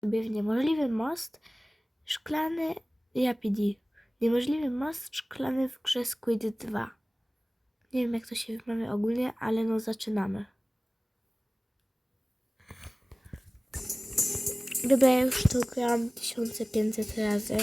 sobie w niemożliwy most szklany Yapidi. Niemożliwy most szklany w grze Squid 2. Nie wiem jak to się wymawia ogólnie, ale no zaczynamy. Dobra, ja już to grałam 1500 razy,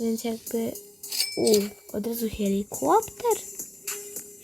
więc jakby... U, od razu helikopter?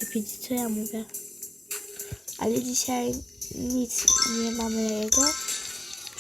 Yapidi, co ja mówię? Ale dzisiaj nic nie mamy jego.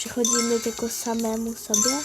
Przechodzimy tylko samemu sobie.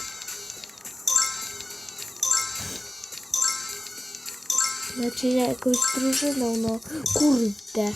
Znaczy ja jakąś drużyną, no kurde.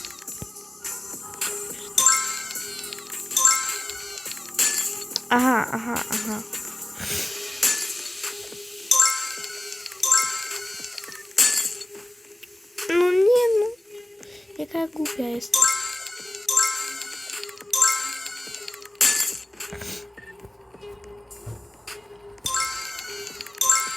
Aha, aha, aha. No nie no. Jaka ja głupia jest.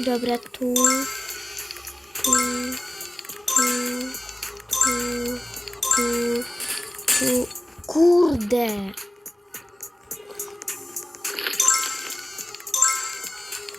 Dobra, tu, tu, tu, tu, tu, tu. Kurde!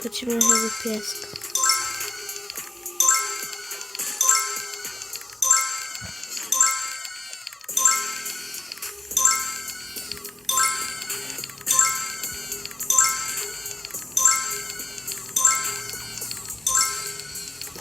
Potrzebny chyba piesk.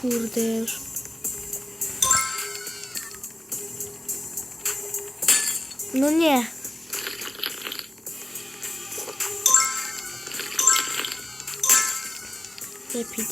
Kurde już. No nie. Rapidi.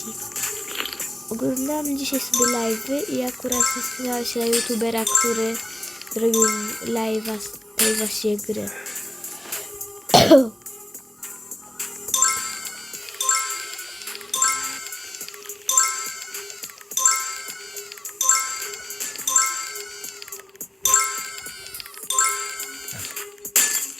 Oglądałam dzisiaj sobie live'y i akurat zastanawiałam się na youtubera, który zrobił live'a z tej właśnie gry.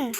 Nie!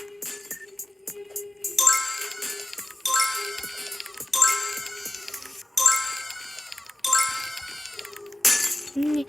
Nie,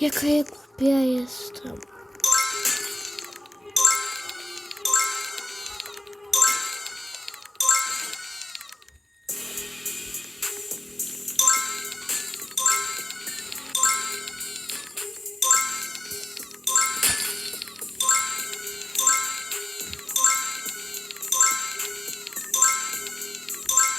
jaka ja głupia jestem. Nie!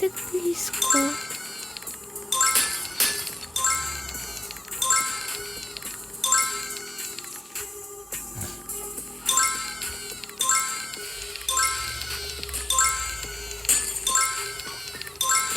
Tak blisko.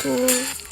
Tu.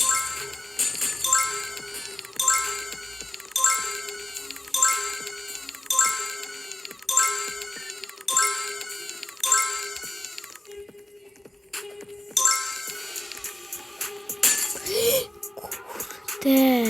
Te.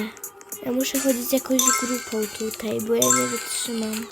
Ja muszę chodzić jakąś grupą tutaj, bo ja nie wytrzymam.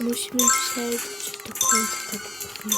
Musimy przejść do końca tego gówna.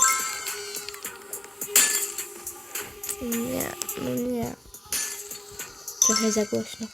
Nie, no nie. Trochę za głośno.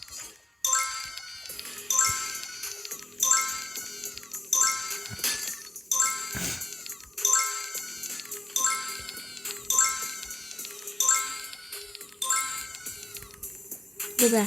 Dobra.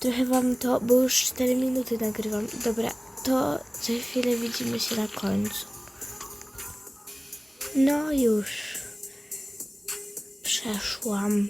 Trochę wam to, bo już 4 minuty nagrywam. Dobra, to za chwilę widzimy się na końcu. No już. Przeszłam.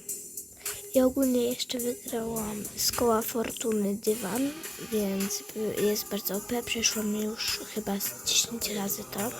I ogólnie jeszcze wygrałam z koła Fortuny dywan, więc jest bardzo OP. Przeszłam już chyba z 10 razy to.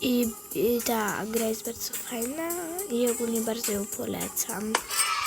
I, I ta gra jest bardzo fajna i ogólnie bardzo ją polecam.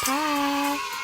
Bye.